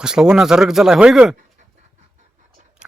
कसला उन्हाचा रग झालाय होय ग?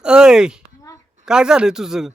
ऐ काय झालंय तुझं?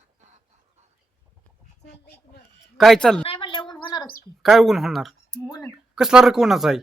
काय चाललं? नाही म्हणलं ऊन होणारच की. काय ऊन होणार? ऊन. कसला रग उन्हाचा आहे?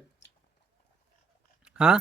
हा?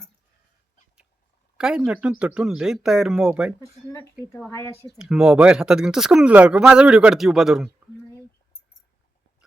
काय नटून तटून लय तयार मोबाईल. कसं नटली तर हाय अशीच आहे. मोबाईल हातात घेऊन तसं कमी माझा व्हिडिओ काढते उभा धरून? नाही.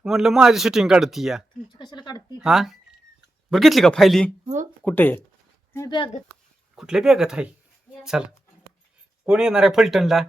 म्हणलं माझी शूटिंग काढती या. तुमची कशाला काढते? हा? बरं घेतली का फायली? हो. कुठे आहे? बॅग कुठल्या बॅगात आहे चला. कोण येणार आहे फलटणला?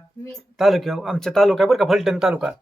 तालुक्या आमच्या तालुका बरं का फलटण तालुका.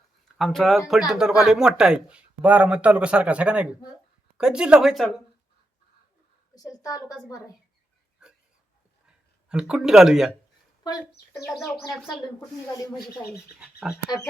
आमचा फलटण तालुका. लय मोठा आहे. बारामती तालुका सारखाच आहे का नाही? हो, काय जिल्हा व्हायचा? कशाला तालुकाच बरा आहे? आणि कुठं निघालो या? म्हणजे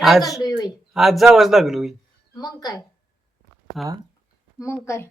आज. आज जावंच लागलो. मग काय? हा? मग काय?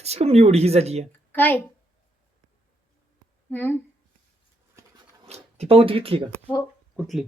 तशी कमी एवढी ही झाली या. काय? हम्म. ती पावती घेतली का? हो. कुठली?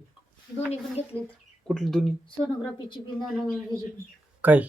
दोन्ही पण घेतलेत. कुठली दोन्ही? सोनोग्राफीची बी बी काय?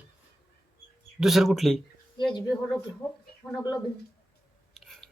दुसरी कुठली? H B haemoglobin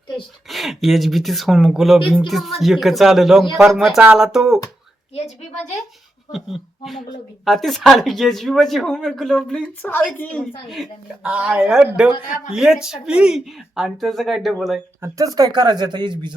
test H B तीच होऊन गुलाबी तेच की मग म्हणते. एकच आलं. लॉंग फॉर्मचा आला तो. एच बी म्हणजे? होमोग्लोबिन ती साडी एच बी माझी होम गुलाबी एच बी आणि त्याचं काय डबल आहे? आणि काय करायचं आता एच बीच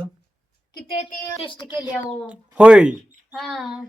किती ती? टेस्ट केली अहो. होय. हा.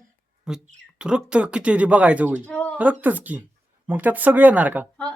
तू रक्त किती आहे ते बघायचं होय. हो. रक्तच की. मग त्यात सगळं येणार का? हा.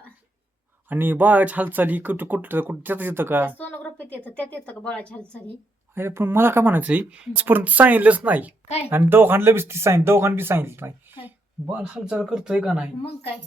आणि बाळाची हालचाली कुठं कुठं कुठं त्यात येतं का? सोनोग्राफीत येतं त्यात येतं का बाळाची हालचाली? अरे पण मला काय म्हणायचंय आजपर्यंत सांगितलंच नाही. काय? आणि दवाखान्याला बी ती सांगितलं दवाखान बी सांगितलं काय? नाही बाळ हालचाल करतोय का नाही? मग काय?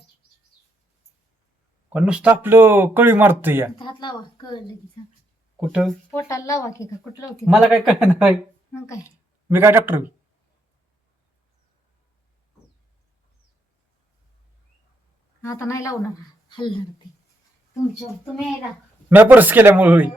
का नुसतं आपलं कळी मारतोय या. हात लावा कळलं लगेच. कुठं? पोटाला लावा की का? कुठं लावते मला काय कळणार आहे मग काय? मी काय डॉक्टर आता नाही लावणार. ते तुमच्या तुम्ही यायला. मी परस केल्यामुळे होईल.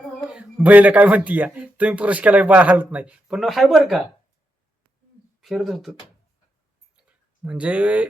बैल काय म्हणती या? तुम्ही पुरुष केला बा बाळ हालत नाही. पण हाय बर का? फिरत होत. म्हणजे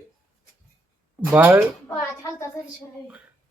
बाळ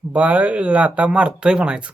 बाळ लाता मारतय म्हणायचं.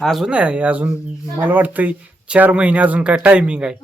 अजून आहे अजून मला वाटतंय चार महिने अजून काय टायमिंग आहे.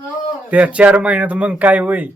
त्या चार महिन्यात मग काय होई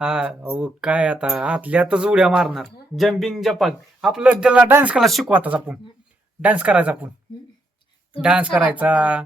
हा अहो, काय आता आतल्यातच उड्या मारणार. जम्पिंग जपाक आपलं त्याला डान्स करायला शिकू आताच आपण. डान्स करायचा आपण. तुम्हीच डान्स करा करायचा.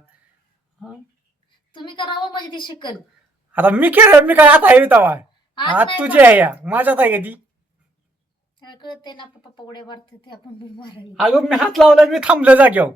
तुम्ही करावं म्हणजे ती शिकल. आता मी केलं मी काय आता आहे तवा. आज नाही तुझी आहे या. माझ्यात आहे का ती? त्याला कळते ना पप्पा उड्या मारते ते आपण पण मारावी अगं मी हात लावला मी थांबलो जाग्यावर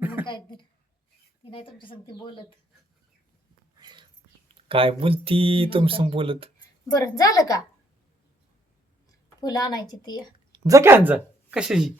मग काय तर. ती नाही तुमच्या संगती बोलत. काय बोलती तुमचं बोलत? बरं झालं का? फुलं आणायची ती. जा की आण जा कशाची?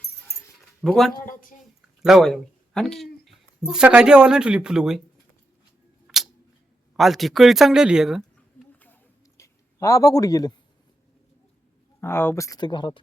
भगवान. झाडाची. लावायला होय. आणखी. सकाळी देवाला नाही ठेवली फुलं वय आलती कळी चांगली आली आहे ग आबा कुठे गेलं? आ बसलं ते घरात.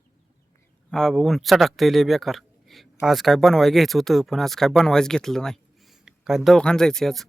आ ऊन चटाकतंय लय बेकार. आज काय बनवाय घ्यायचं होतं पण आज काय बनवायचं घेतलं नाही. काय दवाखान्यात जायचं आज.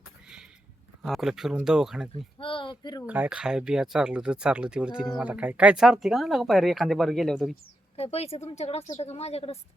आपलं फिरून दवाखान्यात नाही. हो काय खाय बिया चारलं तर चारलं तेवढं तिने मला हं. काय. काय चारते का ना बाहेर एखाद्या बार गेल्यावर पैसे तुमच्याकडे असलं तर का माझ्याकडे असतं?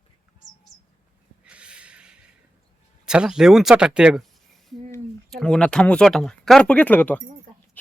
चला लय ऊन चटाकते ग हम्म, चला. उन्हात थांबूच वाटा ना कार्प घेतलं का तो?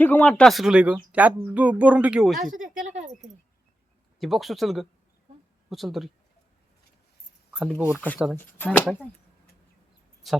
ही ग माझं टास ठेवलंय ग. ते आत व्यवस्थित. दे होतं ती बॉक्स उचल ग. उचल तरी. खाली बघ कष्टात आहे नाही काय? चल.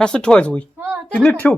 असं ठेवायचं होई ती त्याला नीट? ठेव.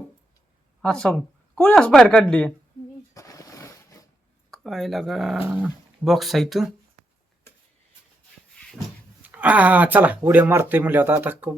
असं कोणी असं बाहेर काढली? मी- काय लागा? बॉक्स आहे इथं. आ चला उड्या मारतोय म्हणले आता आता क-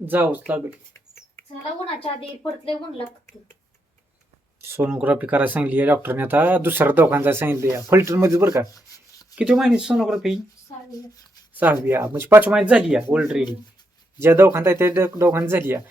जावंच लागेल. चला उन्हाच्या आधी ऊन लागतं सोनोग्राफी करायला सांगितली आहे डॉक्टरने आता दुसऱ्या दवाखान्यात सांगितली फलटणमध्ये बरं का. किती महिने सोनोग्राफी सहावी. आहे. म्हणजे पाच महिने झाली आहे ऑलरेडी ज्या दवाखान्यात आहे त्या दव- दवाखान्यात झाली आहे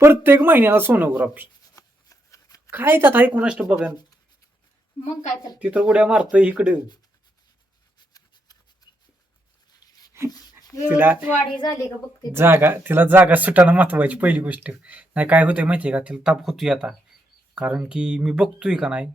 प्रत्येक महिन्याला सोनोग्राफी काय त्यात आहे कोणाष्ट बघा. मग काय तर. तिथं उड्या मारतोय इकडं. तिला- व्यवस्थित वाढी झाली का बघते जागा तिला जागा सुटाणं महत्वाची पहिली गोष्ट. नाही काय होतंय माहितीये का? तिला ताप होतोय आता. कारण की मी बघतोय का नाही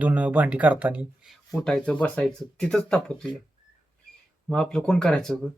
धुणं भांडी करताना उठायचं बसायचं तिथंच ताप होतोय. मग आपलं कोण करायचं ग?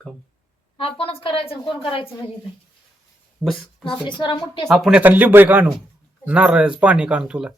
काम. आपणच करायचं आणि कोण करायचं म्हणजे काय? बस आपली स्वरा मोठी असते. आपण आता लिंब एक आणू नारळाचं पाणी का आणू तुला.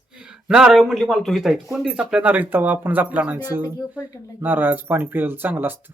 नारळ म्हणली मला तू हिता कोण द्यायचं आपल्या नारळ तवा? आपण जापला आता आणायचं घेऊ पलटून लगेच. नारळाचं पाणी पिलं चांगलं असतं.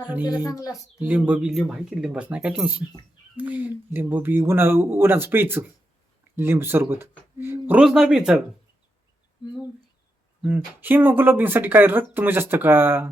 आणि. लिंब बी लिंब आहे की लिंबाच नाही काय टेन्शन. लिंबू बी उन्हा उन्हाच प्यायचं. लिंबू सरबत. रोज नाही प्यायचं. हिमोग्लोबिनसाठी काय रक्त म्हणजे असतं का?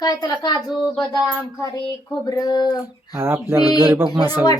काय त्याला काजू बदाम खारी खोबरं हा, आपल्याला गरीब माणसं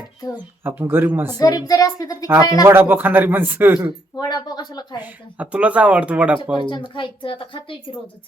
आपण गरीब माणसं गरीब जरी असले तर आपण वडापाव. खाणारी माणसं. वडापाव कशाला खायचं? तुलाच आवडतो वडापाव. खायचं आता खातोय की रोजच.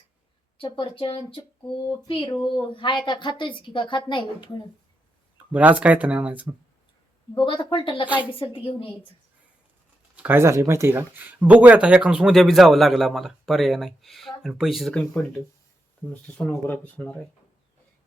चपरचंद चिक्कू पेरू हाय का खातोयच की का? खात नाही फळ बरं आज काय तर नाही आणायचं. बघू आता फलटणला काय दिसेल ते घेऊन यायचं. काय झालं माहितीये का? बघूया आता एखाद उद्या बी जावं लागलं आम्हाला. पर्याय नाही? आणि पैशाचं कमी पडलं. तर नुसतं सोनोग्राफीच होणार आहे.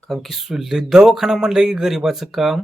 कारण की सु- लय दवाखाना म्हणलं की गरीबाचं काम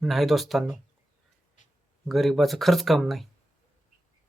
नाही दोस्तांनो. गरीबाचं खरंच काम नाही.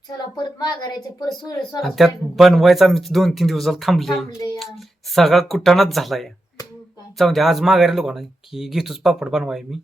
चला परत माघारायचं परत सूर्य आणि त्यात. बनवायचा आम्ही दोन तीन दिवस झाले थांबले. सगळा कुटाणाच झाला या मग काय. जाऊन दे आज माघारी लोक नाही? की घेतोच पापड बनवाय मी.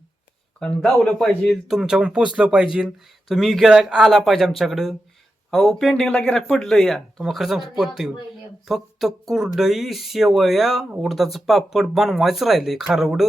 कारण दावलं पाहिजे तुमच्याकडून पोचलं पाहिजे. तुम्ही गिराक आला पाहिजे आमच्याकडं. अहो पेंडिंगला गिराक पडलं या. तुम्हाला खर्च पडतं येऊन. फक्त कुरडई शेवया उडदाचं पापड बनवायचं राहिले खारवड.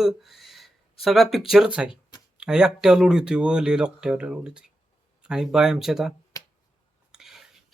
सगळा पिक्चरच आहे. आणि एकट्यावर लोड होती व ले लोकट्यावर लोड होती आणि बाय आमच्या आता.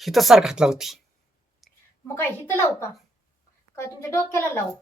हिथं सारखा हात. लावती मग काय हिथं लावू का? काय तुमच्या डोक्याला लावू?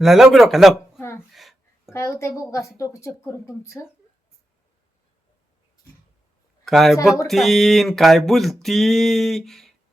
नाही लाव डोक्या लाव. हा. काय होतंय बघू का असं डोकं चेक करून तुमचं. काय चला. बघतीन काय बोलती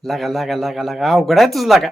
लागा लागा लागा लागा. अवघड आहे तुझं लागा.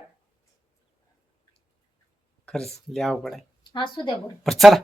खरंच लय अवघड आहे. असू द्या बरं. बरं चला.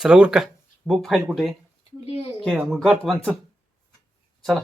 चला उरका. बुक फाईल कुठे आहे? ठेवली घे, मग गारपवांचं चला.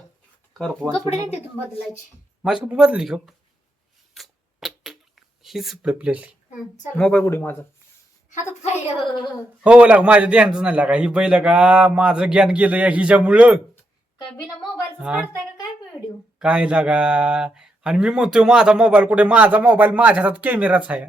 गारपवांचं कपडे नाही तिथून बदलायचे. माझी कपडे बदलली का हीच प्लेली हं, चला. मोबाईल कुठे माझा? हातात काय अं, हो लाग माझ्या ध्यानच नाही लागा. ही बैल का माझं ज्ञान गेलं या हिच्यामुळं. काय बिना हा. काढताय का? काय व्हिडिओ काय लागा? आणि मी म्हणतोय माझा मोबाईल कुठे? माझा मोबाईल माझ्या हातात कॅमेराच आहे.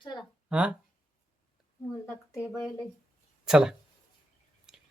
चला. हा? मला लागते बैल. चला.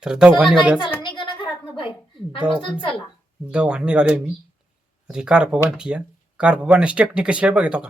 तर चला दवाखान्यात नाही निघाल्या चला निघा ना घरातनं बाहेर. आणि दवाखान्यात नुसतं चला. दवाखान्यात निघालोय मी. ही कार्प बांधती कार्प बांधण्याची टेक्निक कशी आहे बघा का?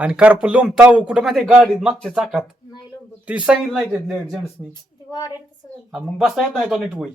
आणि कार्प लोंबताव कुठं माहिती गाडीत मागच्या चाकात. नाही ती सांगितलं नाही ते जेंट्सनी ते तसं मग बसता येत नाही तो नीट वय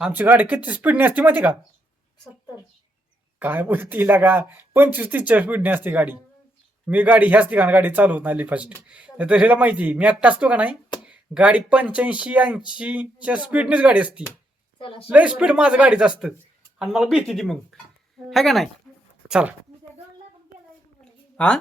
आमची गाडी किती स्पीडने असते माहिती का? सत्तर. काय बोलती लागा? पंचवीस तीसच्या स्पीडने असते गाडी. मी गाडी ह्याच ठिकाणी गाडी चालवत नाही फास्ट तर हिला माहिती मी एकटा असतो का नाही? गाडी पंच्याऐंशी ऐंशीच्या स्पीडनेच गाडी असती. चला लय स्पीड माझं गाडीच असतं. आणि मला भीती ती मग. है का नाही? चला. हा?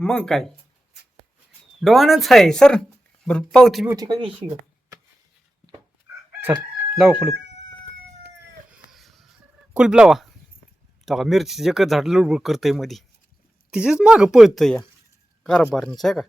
मग काय? डोळानच आहे सर. बरं पावती बिवती काय घ्यायची का चल लावा कुलूप कुलप लावा. तो का मिरची एकच झाड लुडबुड करतंयमध्ये तिचेच मागं पळतं या. कारभारणीच आहे का?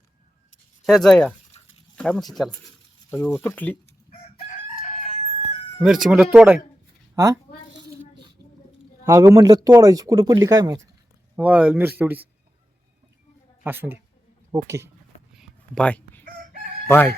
ह्या जा या. काय म्हणते त्याला? अयो तुटली. मिरची म्हणलं तोडाय. हा अगं म्हटलं तोडायची कुठं पडली काय माहीत? वाळ मिरची एवढीच. असू दे. ओके. बाय. बाय.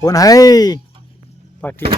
कोण आहे पाटील.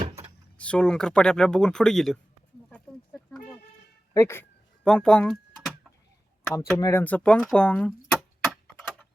सोलंकर पाटी आपल्याला बघून पुढे गेलं. ऐक पॉंग पॉंग. आमच्या मॅडमचं पॉंग पॉंग.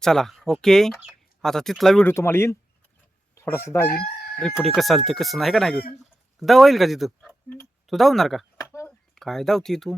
चला ओके. आता तिथला व्हिडिओ तुम्हाला येईल. थोडासा दावील रिपोर्ट कसं आलं ते कसं नाही का नाही ग? दावा येईल का तिथं? तू धावणार का? काय धावती तू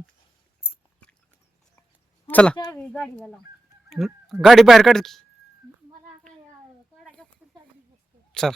चला. गाडीला लाव. गाडी बाहेर काढ. चल